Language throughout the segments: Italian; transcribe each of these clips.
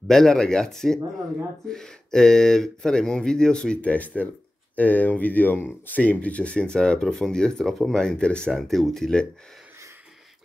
Bella ragazzi, Bella ragazzi, Eh, faremo un video sui tester, È un video semplice senza approfondire troppo, ma interessante, utile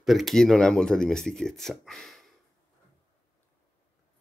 per chi non ha molta dimestichezza.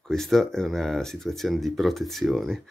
Questa è una situazione di protezione.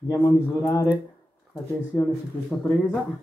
andiamo a misurare la tensione su questa presa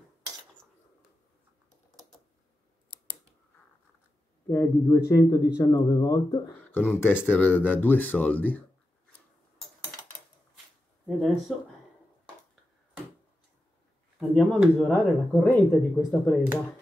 che è di 219 volt. Con un tester da due soldi, e adesso andiamo a misurare la corrente di questa presa.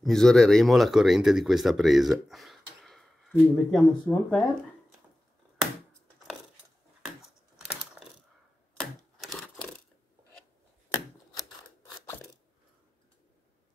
Misureremo la corrente di questa presa. quindi mettiamo su ampere.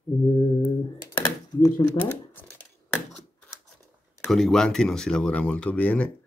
Eh, 10 ampere Con i guanti non si lavora molto bene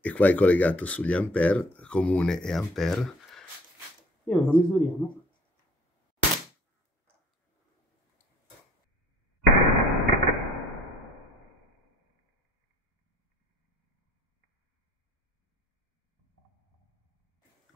e qua è collegato sugli ampere, comune e ampere. e ora misuriamo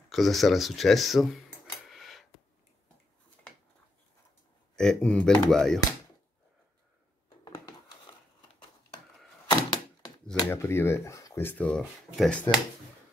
Cosa sarà successo? È un bel guaio. Bisogna aprire questo tester.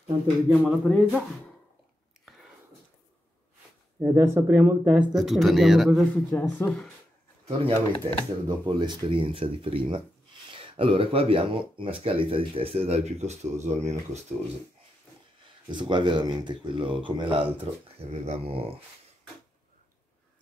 Tanto vediamo la presa. E adesso apriamo il test È e vediamo nera. cosa è successo. Torniamo ai tester dopo l'esperienza di prima. Allora, qua abbiamo una scaletta di tester dal più costoso al meno costoso. Questo qua è veramente quello come l'altro che avevamo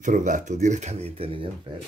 trovato direttamente negli ampere.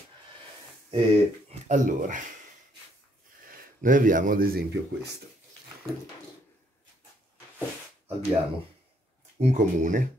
E allora, noi abbiamo ad esempio questo. Abbiamo un comune,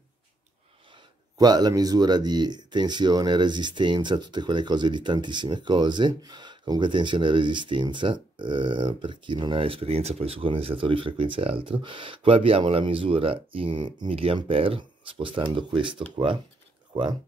qua la misura di tensione, resistenza, tutte quelle cose di tantissime cose, comunque tensione e resistenza, eh, per chi non ha esperienza poi su condensatori, frequenze e altro. Qua abbiamo la misura in milliampere, spostando questo qua, qua,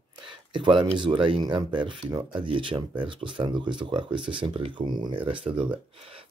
e qua la misura in ampere fino a 10 ampere, spostando questo qua, questo è sempre il comune, resta dov'è.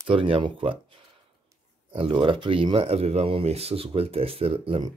Torniamo qua. Allora, prima avevamo messo su quel tester la-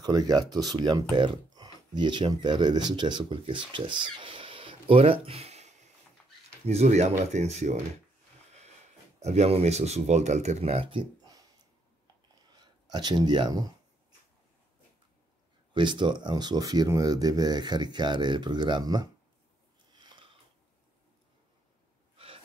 collegato sugli ampere, 10 ampere, ed è successo quel che è successo. Ora misuriamo la tensione. Abbiamo messo su volt alternati, accendiamo. Questo ha un suo firmware, deve caricare il programma.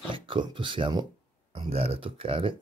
Ecco, possiamo andare a toccare.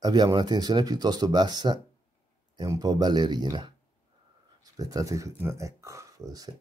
Abbiamo una tensione piuttosto bassa e un po' ballerina. Aspettate, no, ecco, forse,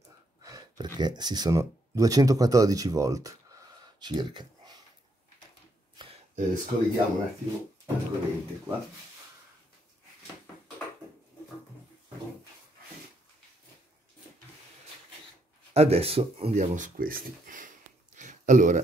perché si sono 214 volt circa. Eh, scolleghiamo un attimo la corrente qua. Adesso andiamo su questi. Allora,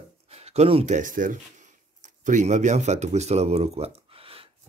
con un tester, prima abbiamo fatto questo lavoro qua,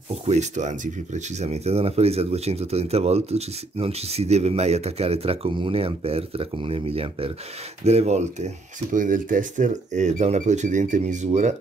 o questo anzi più precisamente, da una presa a 230 volt ci si- non ci si deve mai attaccare tra comune e ampere, tra comune e milliampere. Delle volte si prende il tester e da una precedente misura,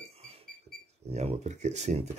vediamo perché sente,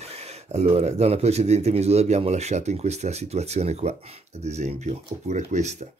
allora da una precedente misura abbiamo lasciato in questa situazione qua, ad esempio, oppure questa.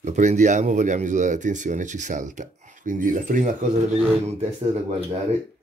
Lo prendiamo, vogliamo misurare la tensione, ci salta. Quindi la prima cosa da vedere in un tester da guardare,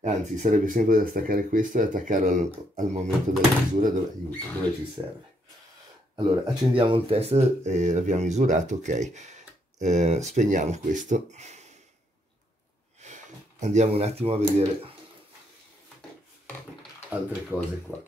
anzi sarebbe sempre da staccare questo e attaccarlo al, al momento della misura dove, dove ci serve. Allora, accendiamo il tester e l'abbiamo misurato, ok. Eh, spegniamo questo. Andiamo un attimo a vedere altre cose qua.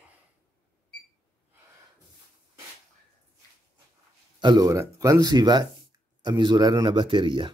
Allora, quando si va a misurare una batteria,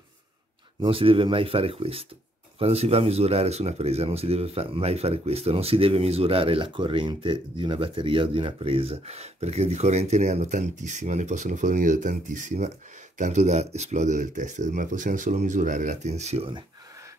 non si deve mai fare questo. Quando si va a misurare su una presa, non si deve fa- mai fare questo. Non si deve misurare la corrente di una batteria o di una presa, perché di corrente ne hanno tantissima, ne possono fornire tantissima, tanto da esplodere il tester, ma possiamo solo misurare la tensione,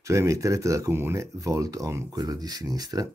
cioè mettere da comune volt ohm, quello di sinistra.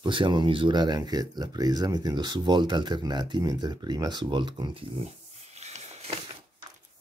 Possiamo misurare anche la presa mettendo su volt alternati, mentre prima su volt continui.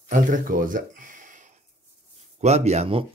Altra cosa, qua abbiamo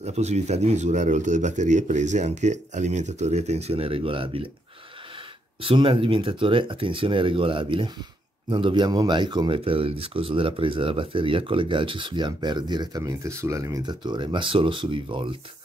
la possibilità di misurare oltre le batterie prese anche alimentatori a tensione regolabile. Su un alimentatore a tensione regolabile non dobbiamo mai, come per il discorso della presa della batteria, collegarci sugli ampere direttamente sull'alimentatore, ma solo sui volt.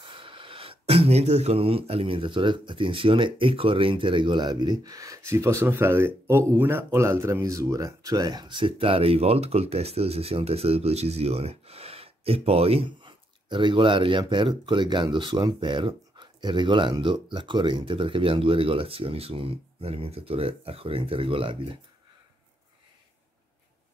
Mentre con un alimentatore a tensione e corrente regolabili si possono fare o una o l'altra misura, cioè settare i volt col tester se sia un tester di precisione e poi regolare gli ampere collegando su ampere e regolando la corrente perché abbiamo due regolazioni su un alimentatore a corrente regolabile.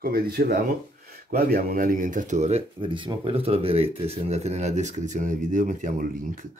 Come dicevamo, qua abbiamo un alimentatore, bellissimo, poi lo troverete se andate nella descrizione del video, mettiamo il link,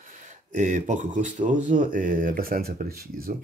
è poco costoso e abbastanza preciso.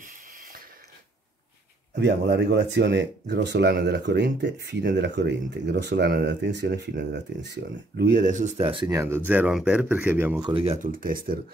Abbiamo la regolazione grossolana della corrente, fine della corrente, grossolana della tensione, fine della tensione. Lui adesso sta segnando 0 A perché abbiamo collegato il tester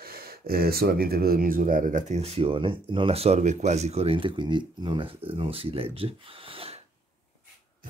eh, solamente per misurare la tensione, non assorbe quasi corrente quindi non, non si legge.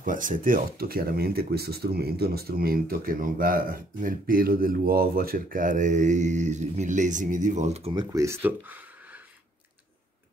Qua 7-8 chiaramente questo strumento è uno strumento che non va nel pelo dell'uovo a cercare i millesimi di volt come questo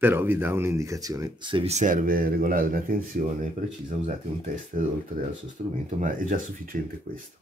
però vi dà un'indicazione. Se vi serve regolare la tensione precisa usate un tester oltre al suo strumento ma è già sufficiente questo.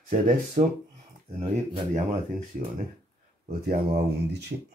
Se adesso noi variamo la tensione votiamo a 11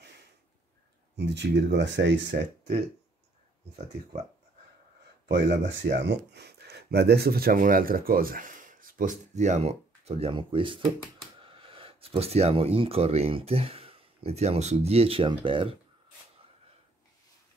11,67 infatti è qua poi la abbassiamo. Ma adesso facciamo un'altra cosa. Spostiamo togliamo questo spostiamo in corrente mettiamo su 10 ampere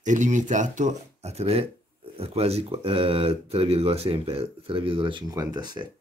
è limitato a 3 a quasi eh, 3,6 ampere 3,57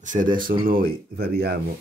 se adesso noi variamo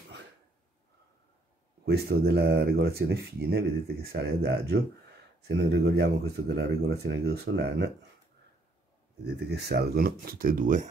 questo della regolazione fine vedete che sale ad agio se noi regoliamo questo della regolazione grossolana vedete che salgono tutte e due.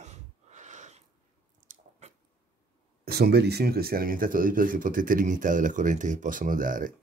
Sono bellissimi questi alimentatori perché potete limitare la corrente che possono dare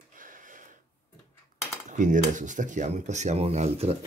quindi adesso stacchiamo e passiamo a un'altra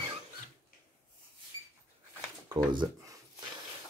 cosa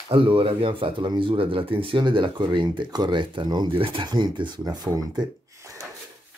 allora abbiamo fatto la misura della tensione della corrente corretta non direttamente su una fonte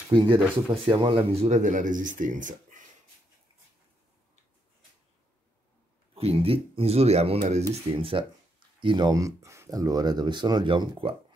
quindi adesso passiamo alla misura della resistenza Quindi misuriamo una resistenza in ohm. Allora, dove sono gli ohm? Qua.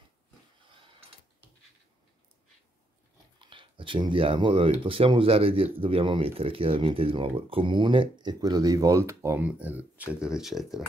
Accendiamo, possiamo usare, dobbiamo mettere chiaramente di nuovo il comune e quello dei volt ohm, eccetera, eccetera.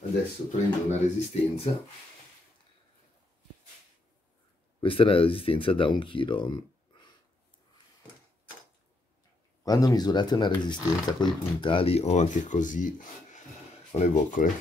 Adesso prendo una resistenza. Questa è la resistenza da un kilo ohm. Quando misurate una resistenza con i puntali o anche così con le boccole,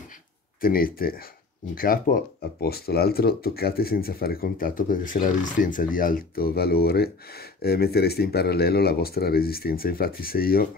tenete un capo a posto, l'altro toccate senza fare contatto perché se la resistenza è di alto valore eh, mettereste in parallelo la vostra resistenza. Infatti se io,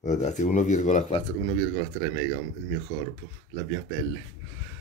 guardate, 1,4, 1,3 mega il mio corpo, la mia pelle,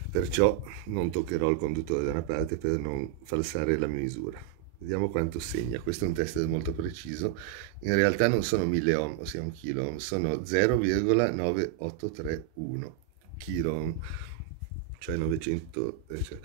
perciò non toccherò il conduttore da una parte per non falsare la misura. Vediamo quanto segna, questo è un test molto preciso, in realtà non sono 1000 ohm, ossia un kilo ohm, sono 0,9831 kilo ohm, cioè 900, eh, cioè,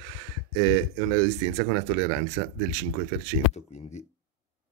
è una resistenza con una tolleranza del 5%, quindi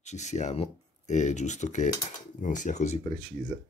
ci siamo, è giusto che non sia così precisa.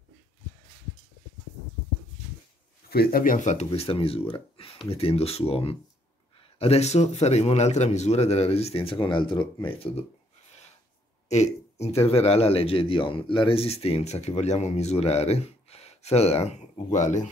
abbiamo fatto questa misura mettendo su ohm Adesso faremo un'altra misura della resistenza con un altro metodo e interverrà la legge di Ohm. La resistenza che vogliamo misurare sarà uguale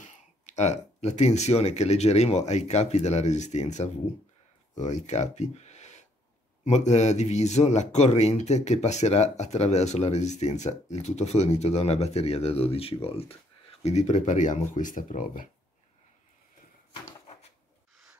alla tensione che leggeremo ai capi della resistenza V, ai capi, eh, diviso la corrente che passerà attraverso la resistenza, il tutto fornito da una batteria da 12 volt. Quindi prepariamo questa prova.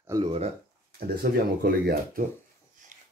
Allora, adesso abbiamo collegato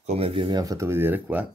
come vi abbiamo fatto vedere qua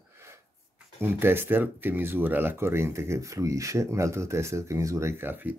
un tester che misura la corrente che fluisce un altro tester che misura i capi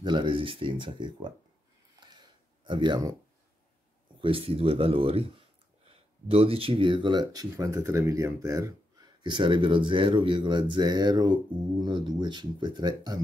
della resistenza che è qua abbiamo questi due valori 12,53 mA che sarebbero 0,01253 A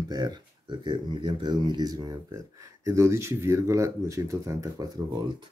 perché un milliampere è un millesimo di ampere e 12,284 volt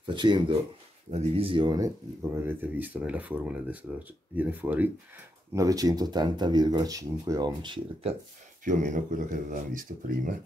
facendo la divisione, come avete visto nella formula, adesso viene fuori 980,5 ohm circa, più o meno quello che avevamo visto prima.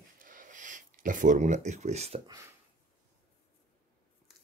La formula è questa.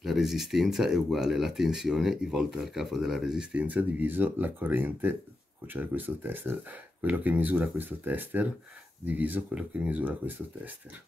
La resistenza è uguale alla tensione, i volt al capo della resistenza, diviso la corrente, cioè questo tester, quello che misura questo tester, diviso quello che misura questo tester.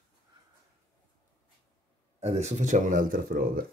Adesso facciamo un'altra prova.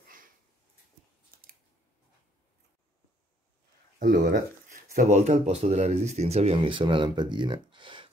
Allora, stavolta al posto della resistenza abbiamo messo una lampadina.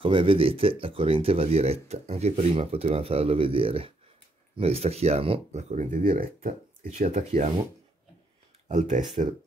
Come vedete la corrente va diretta, anche prima potevamo farlo vedere. Noi stacchiamo la corrente diretta e ci attacchiamo al tester.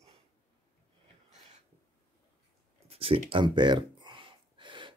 Sì, ampere.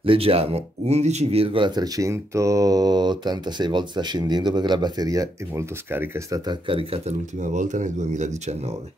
Leggiamo 11,386 volt sta scendendo perché la batteria è molto scarica, è stata caricata l'ultima volta nel 2019.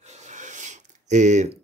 E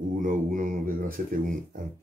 eh, leggiamo 1,71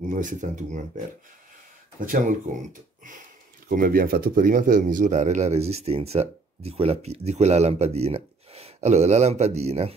1,71 ampere. Facciamo il conto, come abbiamo fatto prima per misurare la resistenza di quella, di quella lampadina. Allora, la lampadina,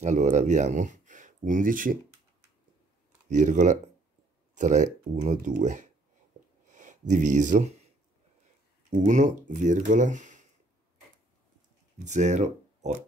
allora abbiamo 11,312 diviso 1,08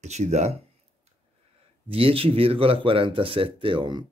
e ci dà 10,47 ohm.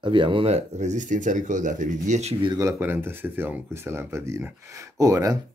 Abbiamo una resistenza, ricordatevi, 10,47 ohm questa lampadina. Ora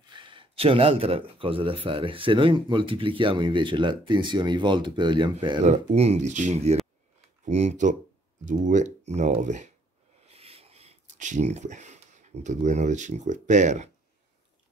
c'è un'altra cosa da fare. Se noi moltiplichiamo invece la tensione in volt per gli ampere, allora 11.295 per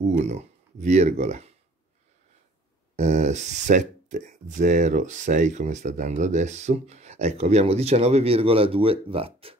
1,7 7, come sta dando adesso, ecco abbiamo 19,2 watt.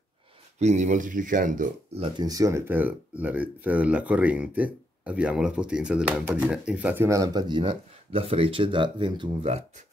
Quindi moltiplicando la tensione per la, per la corrente abbiamo la potenza della lampadina. Infatti è una lampadina da frecce da 21 watt.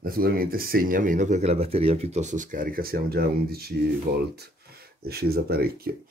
Naturalmente segna meno perché la batteria è piuttosto scarica, siamo già a 11 volt, è scesa parecchio.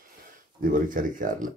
Devo ricaricarla.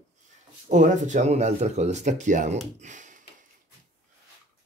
Ora facciamo un'altra cosa, stacchiamo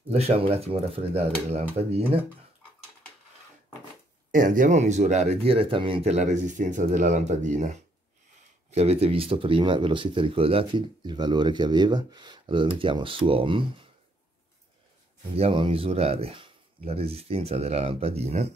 lasciamo un attimo raffreddare la lampadina e andiamo a misurare direttamente la resistenza della lampadina. Che avete visto prima, ve lo siete ricordati il valore che aveva? Allora mettiamo su ohm, andiamo a misurare la resistenza della lampadina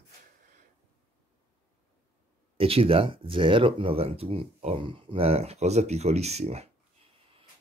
e ci dà 0,91 ohm, una cosa piccolissima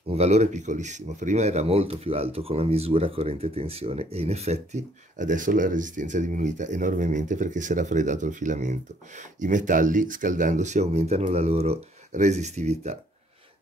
un valore piccolissimo, prima era molto più alto come misura corrente tensione e in effetti adesso la resistenza è diminuita enormemente perché si è raffreddato il filamento. I metalli scaldandosi aumentano la loro resistività.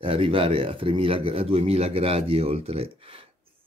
Arrivare a, 3000, a 2000 gradi e oltre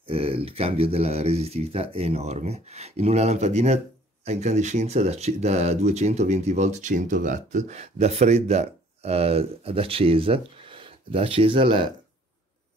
eh, il cambio della resistività è enorme. In una lampadina a incandescenza da, da 220 volt 100 watt, da fredda uh, ad accesa, da accesa la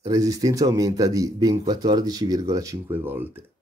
resistenza aumenta di ben 14,5 volte,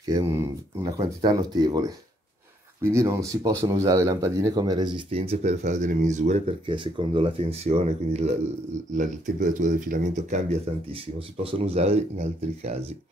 che è un, una quantità notevole. Quindi non si possono usare lampadine come resistenze per fare delle misure perché secondo la tensione, quindi la, la, la temperatura del filamento cambia tantissimo. Si possono usare in altri casi.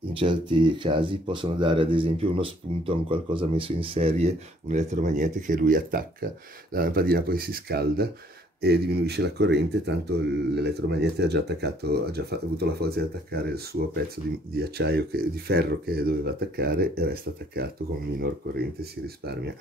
In certi casi possono dare ad esempio uno spunto a un qualcosa messo in serie, un elettromagnete che lui attacca, la lampadina poi si scalda e diminuisce la corrente, tanto l'elettromagnete ha già, attaccato, ha già avuto la forza di attaccare il suo pezzo di, di acciaio, che, di ferro che doveva attaccare e resta attaccato con minor corrente, si risparmia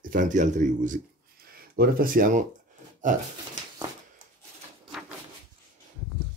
e tanti altri usi. Ora passiamo a...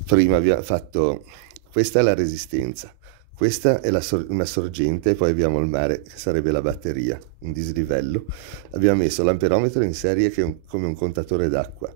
Prima abbiamo fatto... Questa è la resistenza, questa è sor una sorgente e poi abbiamo il mare che sarebbe la batteria, un dislivello. Abbiamo messo l'amperometro in serie che un, come un contatore d'acqua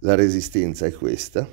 la resistenza è questa,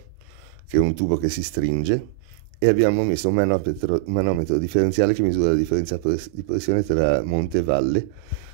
che è un tubo che si stringe, e abbiamo messo un manometro, manometro differenziale che misura la differenza di pressione tra monte e valle,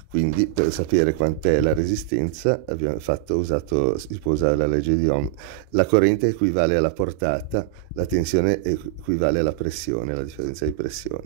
quindi per sapere quant'è la resistenza fatto, usato, si può usare la legge di Ohm. La corrente equivale alla portata, la tensione equivale alla pressione, la differenza di pressione.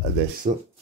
Adesso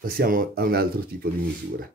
passiamo a un altro tipo di misura.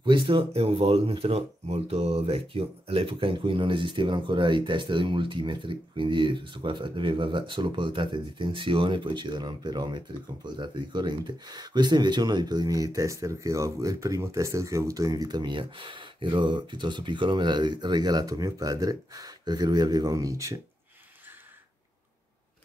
Questo è un volmetro molto vecchio, all'epoca in cui non esistevano ancora i test dei multimetri, quindi questo qua aveva solo portate di tensione, poi c'erano amperometri con portate di corrente. Questo invece è uno dei primi tester che ho avuto, il primo tester che ho avuto in vita mia. Ero piuttosto piccolo, me l'ha regalato mio padre, perché lui aveva un ICE.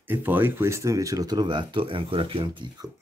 E poi questo invece l'ho trovato, è ancora più antico.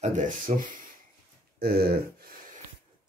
Adesso eh,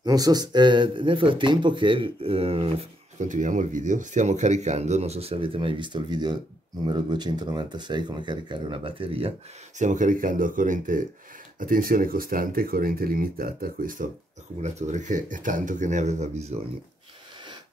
non so, eh, nel frattempo che eh, continuiamo il video, stiamo caricando, non so se avete mai visto il video numero 296, come caricare una batteria, stiamo caricando a corrente a tensione costante e corrente limitata questo accumulatore che è tanto che ne aveva bisogno.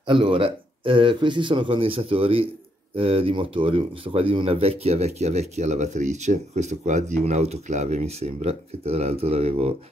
Allora, eh, questi sono condensatori eh, di motori, questo qua di una vecchia vecchia vecchia lavatrice, questo qua di un'autoclave mi sembra, che tra l'altro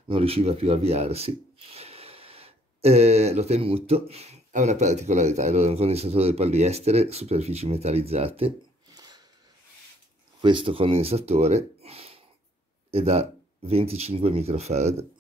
non riusciva più a avviarsi. Eh, l'ho tenuto, ha una particolarità, è un condensatore di poliestere, superfici metallizzate, questo condensatore è da 25 microfarad,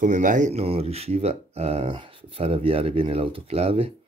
come mai non riusciva a far avviare bene l'autoclave?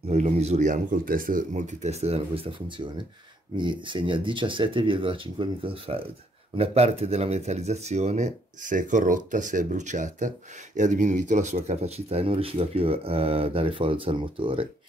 Noi lo misuriamo col test, molti test danno questa funzione. Mi segna 17,5 microfarad. Una parte della metallizzazione si è corrotta, si è bruciata e ha diminuito la sua capacità e non riusciva più a dare forza al motore.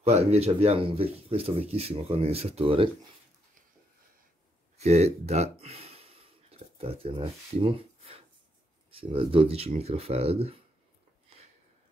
Qua invece abbiamo vecchi, questo vecchissimo condensatore che da aspettate un attimo. 12 microfarad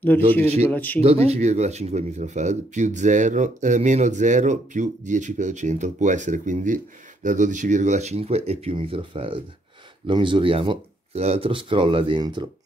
12,5 12, 12 microfarad più 0 eh, meno 0 più 10% può essere quindi da 12,5 e più microfarad lo misuriamo. Tra l'altro scrolla dentro.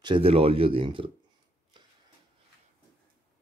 C'è dell'olio dentro.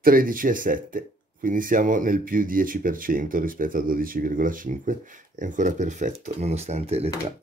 13,7 quindi siamo nel più 10% rispetto a 12,5 è ancora perfetto nonostante l'età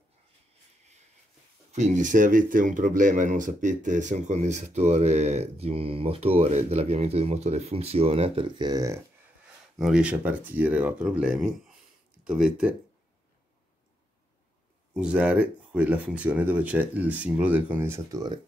quindi se avete un problema e non sapete se un condensatore di un motore dell'avviamento di un motore funziona perché non riesce a partire o ha problemi dovete usare quella funzione dove c'è il simbolo del condensatore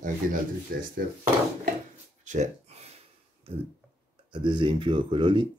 anche in altri tester c'è ad esempio quello lì,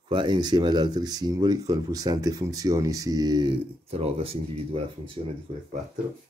qua insieme ad altri simboli con il pulsante funzioni si trova, si individua la funzione di quelle quattro.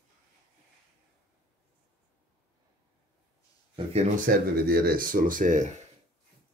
Perché non serve vedere solo se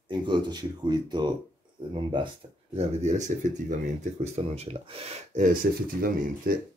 in cortocircuito, non basta, bisogna vedere se effettivamente questo non ce l'ha, eh, se effettivamente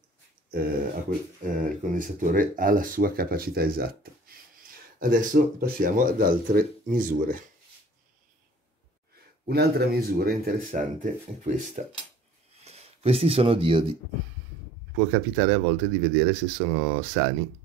eh, eh, il condensatore ha la sua capacità esatta. Adesso passiamo ad altre misure. Un'altra misura interessante è questa. Questi sono diodi. Può capitare a volte di vedere se sono sani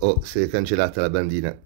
o se è cancellata la bandina.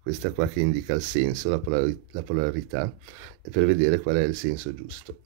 Questa qua che indica il senso, la, polari la polarità, per vedere qual è il senso giusto.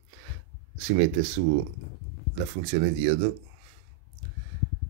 Si mette su la funzione diodo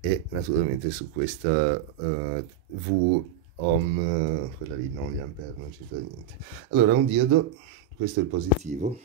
e naturalmente su questa uh, V ohm, quella lì non gli ampere, non c'entra niente. Allora un diodo questo è il positivo,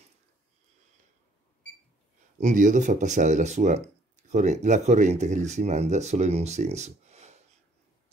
un diodo fa passare la, sua corrente, la corrente che gli si manda solo in un senso.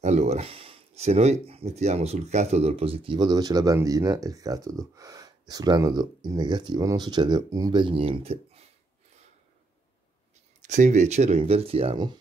Allora, se noi mettiamo sul catodo il positivo dove c'è la bandina e il catodo e sull'anodo il negativo non succede un bel niente. Se invece lo invertiamo,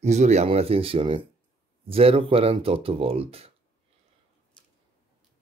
misuriamo una tensione 0,48 volt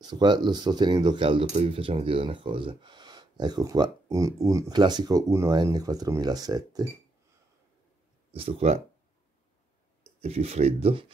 questo qua lo sto tenendo caldo, poi vi facciamo vedere una cosa. Ecco qua, un, un classico 1N4007. Questo qua è più freddo,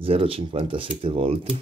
0,57 volt.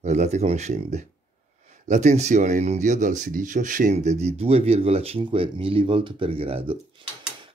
Guardate come scende. La tensione in un diodo al silicio scende di 2,5 mV per grado.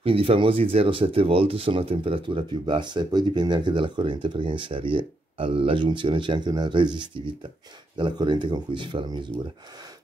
Quindi i famosi 0,7 volt sono a temperatura più bassa e poi dipende anche dalla corrente perché in serie alla giunzione c'è anche una resistività della corrente con cui si fa la misura.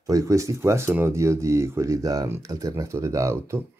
Poi questi qua sono diodi, quelli da alternatore d'auto,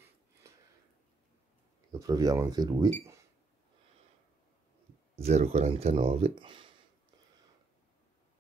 lo proviamo anche lui, 0,49,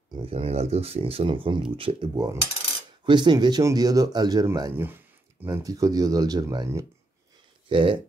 lo mettiamo nell'altro senso, non conduce, è buono. Questo invece è un diodo al germanio, un antico diodo al germanio, che è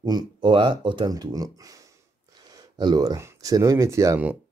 un OA81. Allora, se noi mettiamo,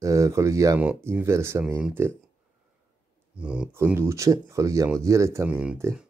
eh, colleghiamo inversamente, non conduce, colleghiamo direttamente,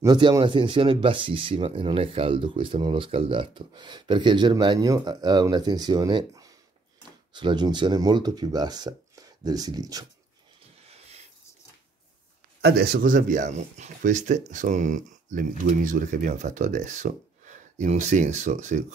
Notiamo una tensione bassissima e non è caldo, questo non l'ho scaldato, perché il germanio ha una tensione sulla giunzione molto più bassa del silicio. Adesso cosa abbiamo? Queste sono le due misure che abbiamo fatto adesso, in un senso, se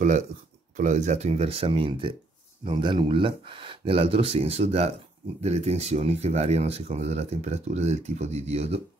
polarizzato inversamente non dà nulla, nell'altro senso dà delle tensioni che variano a seconda della temperatura e del tipo di diodo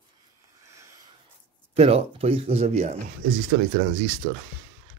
però poi cosa abbiamo? Esistono i transistor.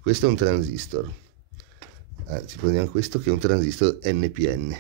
Questo è un transistor. Anzi, prendiamo questo che è un transistor NPN.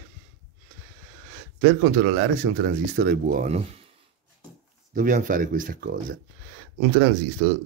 Per controllare se un transistor è buono, dobbiamo fare questa cosa. Un transistor,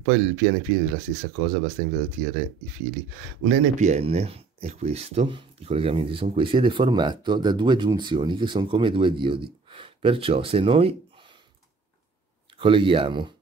poi il PNP è la stessa cosa, basta invertire i fili. Un NPN è questo, i collegamenti sono questi, ed è formato da due giunzioni che sono come due diodi. Perciò se noi colleghiamo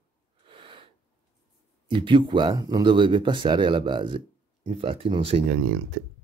il più qua non dovrebbe passare alla base, infatti non segna niente.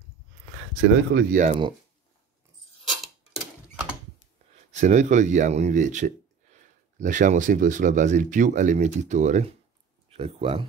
Se noi colleghiamo, se noi colleghiamo invece, lasciamo sempre sulla base il più all'emettitore, cioè qua,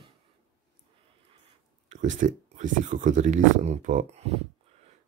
Queste, questi coccodrilli sono un po'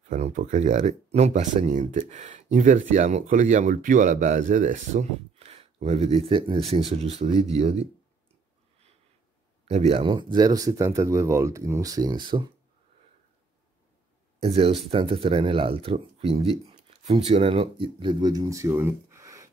fanno un po' cagare, non passa niente. Invertiamo, colleghiamo il più alla base adesso, come vedete nel senso giusto dei diodi, abbiamo 0,72 volt in un senso e 0,73 nell'altro, quindi funzionano le due giunzioni.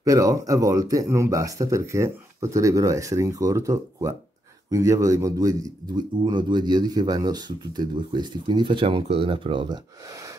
Però a volte non basta perché potrebbero essere in corto qua, quindi avremo due, due, uno o due diodi che vanno su tutti e due questi, quindi facciamo ancora una prova.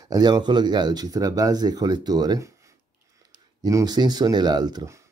Andiamo a collegarci tra base e collettore in un senso e nell'altro.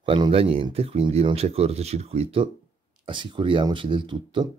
Qua non dà niente, quindi non c'è cortocircuito, assicuriamoci del tutto,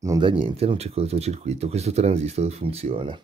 non dà niente, non c'è cortocircuito, questo transistor funziona.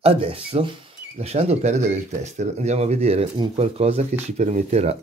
Adesso, lasciando perdere il tester, andiamo a vedere un qualcosa che ci permetterà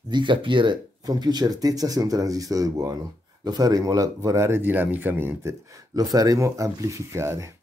di capire con più certezza se un transistor è buono. Lo faremo lavorare dinamicamente, lo faremo amplificare.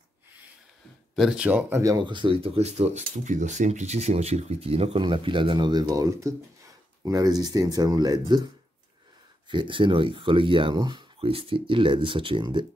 Perciò abbiamo costruito questo stupido, semplicissimo circuitino con una pila da 9 volt, una resistenza a un LED, che se noi colleghiamo questi il led si accende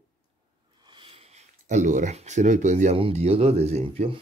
allora se noi prendiamo un diodo ad esempio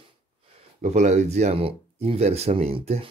lo polarizziamo inversamente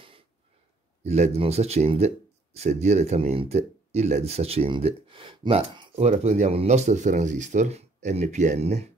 il led non si accende se direttamente il led si accende ma ora prendiamo il nostro transistor NPN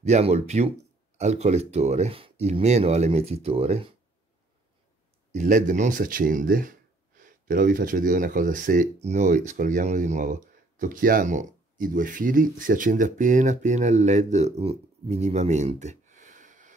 diamo il più al collettore il meno all'emettitore il led non si accende però vi faccio vedere una cosa, se noi, scolghiamolo di nuovo, tocchiamo i due fili, si accende appena appena il led uh, minimamente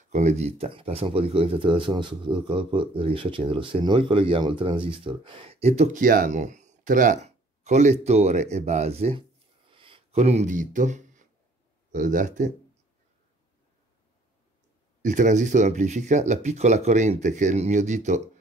con le dita, passa un po' di corrente attraverso il corpo riesce a accenderlo. Se noi colleghiamo il transistor e tocchiamo tra collettore e base con un dito, guardate, il transistor amplifica, la piccola corrente che il mio dito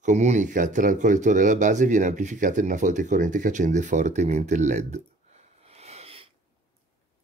comunica tra il collettore e la base viene amplificata in una forte corrente che accende fortemente il led.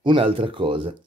Un'altra cosa,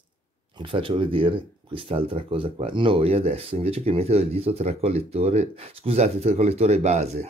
vi faccio vedere quest'altra cosa qua. Noi adesso invece che mettere il dito tra collettore, scusate, tra collettore e base,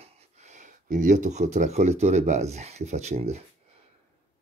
quindi io tocco tra collettore e base che fa accendere.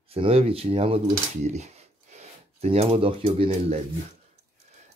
Se noi avviciniamo due fili, teniamo d'occhio bene il led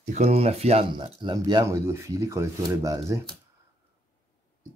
e con una fiamma lambiamo i due fili, collettore e base,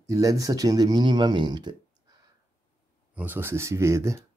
il led si accende minimamente. Non so se si vede.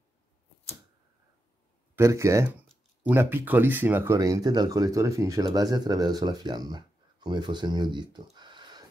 Perché una piccolissima corrente dal collettore finisce la base attraverso la fiamma come fosse il mio dito.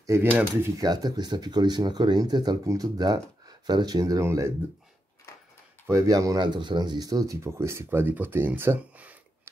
E viene amplificata questa piccolissima corrente a tal punto da far accendere un led. Poi abbiamo un altro transistor tipo questi qua di potenza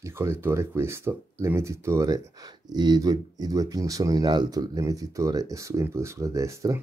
il collettore è questo, l'emettitore, i due, i due pin sono in alto, l'emettitore è sempre sulla destra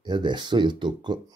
e adesso io tocco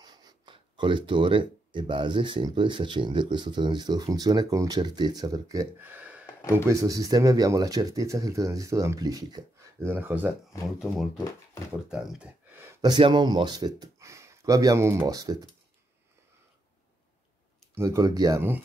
collettore e base sempre si accende questo transistor funziona con certezza perché con questo sistema abbiamo la certezza che il transistor amplifica ed è una cosa molto molto importante. Passiamo a un MOSFET. Qua abbiamo un MOSFET. Noi colleghiamo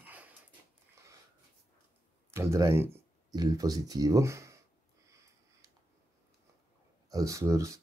al drain il positivo, al source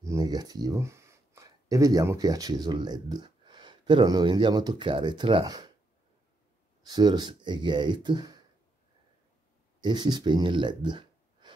il negativo e vediamo che è acceso il LED. Però noi andiamo a toccare tra source e gate e si spegne il LED.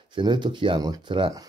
Se noi tocchiamo tra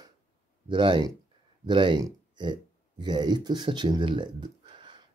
drain, drain e gate si accende il LED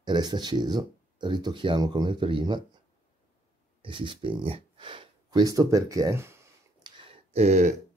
e resta acceso, ritocchiamo come prima e si spegne. Questo perché eh,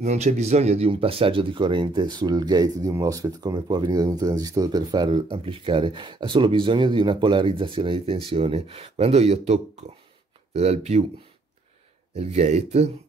non c'è bisogno di un passaggio di corrente sul gate di un MOSFET come può avvenire in un transistore per far amplificare, ha solo bisogno di una polarizzazione di tensione. Quando io tocco dal più il gate,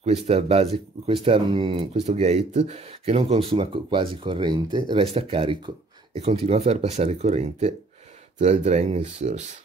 questa base, questa, mm, questo gate che non consuma quasi corrente resta carico e continua a far passare corrente tra il drain e il source.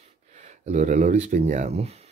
Allora lo rispegniamo.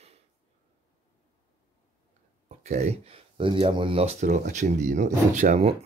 Ok, prendiamo il nostro accendino e facciamo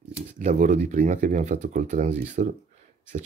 il lavoro di prima che abbiamo fatto col transistor.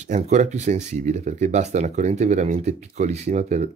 È ancora più sensibile perché basta una corrente veramente piccolissima per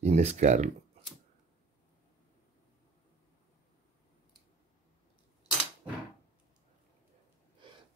innescarlo.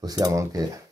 possiamo anche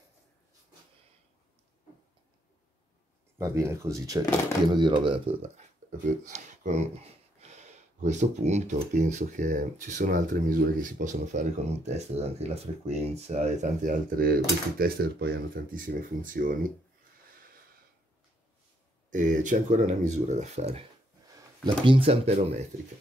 va bene così c'è pieno di roba da provare con questo punto penso che ci sono altre misure che si possono fare con un tester anche la frequenza e tante altre questi tester poi hanno tantissime funzioni. E c'è ancora una misura da fare la pinza amperometrica.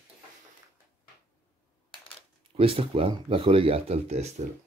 Questa qua va collegata al tester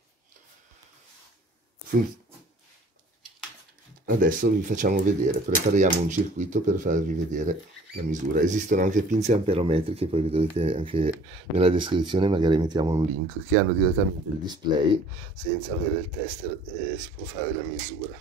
Adesso vi facciamo vedere, prepariamo un circuito per farvi vedere la misura. Esistono anche pinze amperometriche, poi vedrete anche nella descrizione, magari mettiamo un link, che hanno direttamente il display senza avere il tester e si può fare la misura.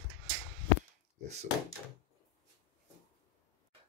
Adesso.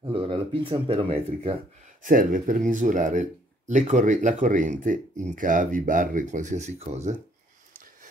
Allora, la pinza amperometrica serve per misurare corre la corrente in cavi, barre, qualsiasi cosa,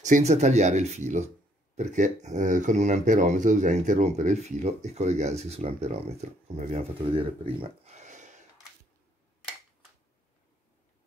senza tagliare il filo perché eh, con un amperometro bisogna interrompere il filo e collegarsi sull'amperometro, come abbiamo fatto vedere prima.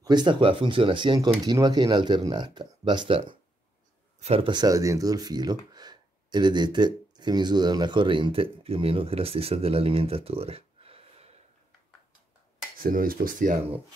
Questa qua funziona sia in continua che in alternata, basta far passare dentro il filo e vedete che misura una corrente più o meno che la stessa dell'alimentatore. Se noi spostiamo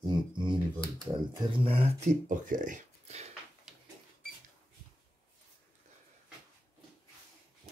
in millivolt alternati, ok,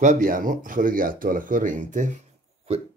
Qua abbiamo collegato alla corrente que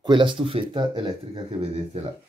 quella stufetta elettrica che vedete là.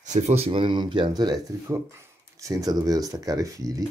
Se fossimo in un impianto elettrico, senza dover staccare fili,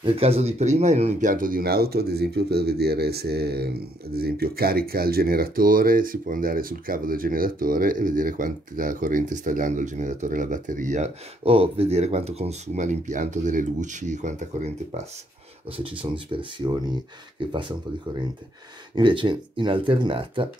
nel caso di prima in un impianto di un'auto, ad esempio per vedere se esempio carica il generatore, si può andare sul cavo del generatore e vedere quanta corrente sta dando il generatore alla batteria o vedere quanto consuma l'impianto delle luci, quanta corrente passa o se ci sono dispersioni che passa un po' di corrente. Invece in alternata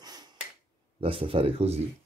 basta fare così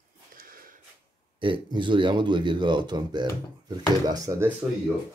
e misuriamo 2,8 A perché basta. Adesso io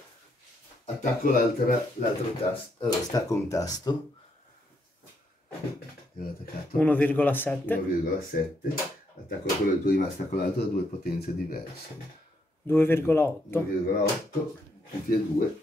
attacco l'altro tasto, allora stacco un tasto, 1,7, 1,7, attacco quello di prima, stacco l'altro da due potenze diverse. 2,8. 2,8, tutti e due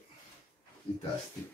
i tasti.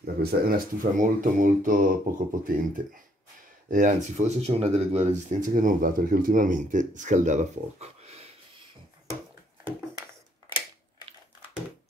Questa è una stufa molto molto poco potente e anzi forse c'è una delle due resistenze che non va perché ultimamente scaldava poco.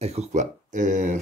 Ecco qua eh,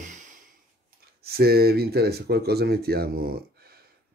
se vi interessa qualcosa mettiamo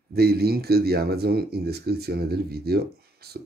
dei link di Amazon in descrizione del video.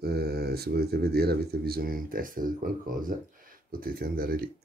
Eh, se volete vedere avete bisogno di un test di qualcosa potete andare lì.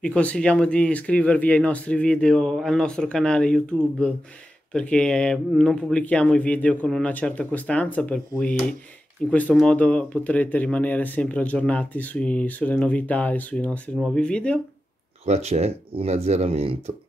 Vi consigliamo di iscrivervi ai nostri video al nostro canale youtube perché non pubblichiamo i video con una certa costanza per cui in questo modo potrete rimanere sempre aggiornati sui, sulle novità e sui nostri nuovi video qua c'è un azzeramento.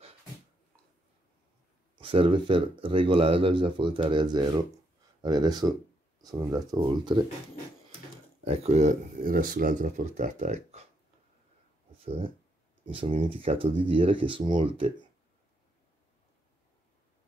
Serve per regolare la bisogna portare a zero. Adesso sono andato oltre. Ecco era sull'altra portata ecco. Mi sono dimenticato di dire che su molte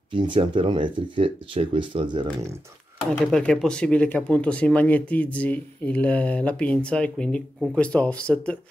pinze amperometriche c'è questo azzeramento. Anche perché è possibile che appunto si magnetizzi il, la pinza e quindi con questo offset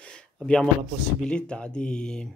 abbiamo la possibilità di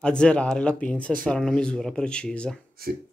azzerare la pinza e sì. fare una misura precisa. Sì,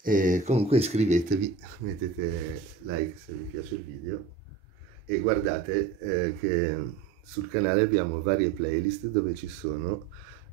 e comunque iscrivetevi, mettete like se vi piace il video e guardate eh, che sul canale abbiamo varie playlist dove ci sono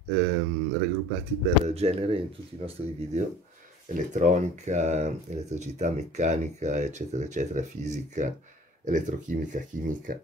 ehm, raggruppati per genere in tutti i nostri video elettronica, elettricità, meccanica, eccetera, eccetera, fisica, elettrochimica, chimica,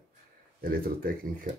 elettrotecnica.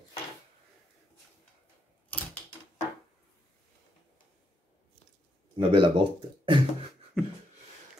Una bella botta.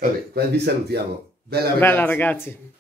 Vabbè, vi salutiamo. Bella ragazzi. Bella ragazzi.